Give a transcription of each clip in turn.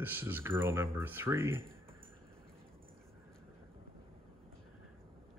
This is girl number three.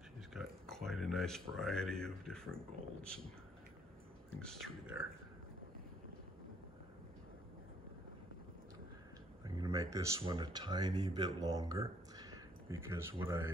She's got quite a nice variety of different golds and things through there. I'm going to make this one a tiny bit longer because what I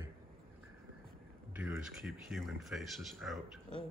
do is keep human faces out. Mm.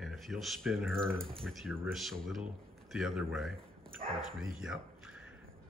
And if you'll spin her with your wrists a little the other way towards me, yep,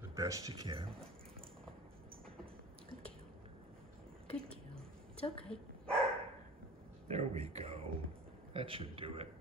the best you can. Good girl. Good girl. It's okay. There we go. That should do it.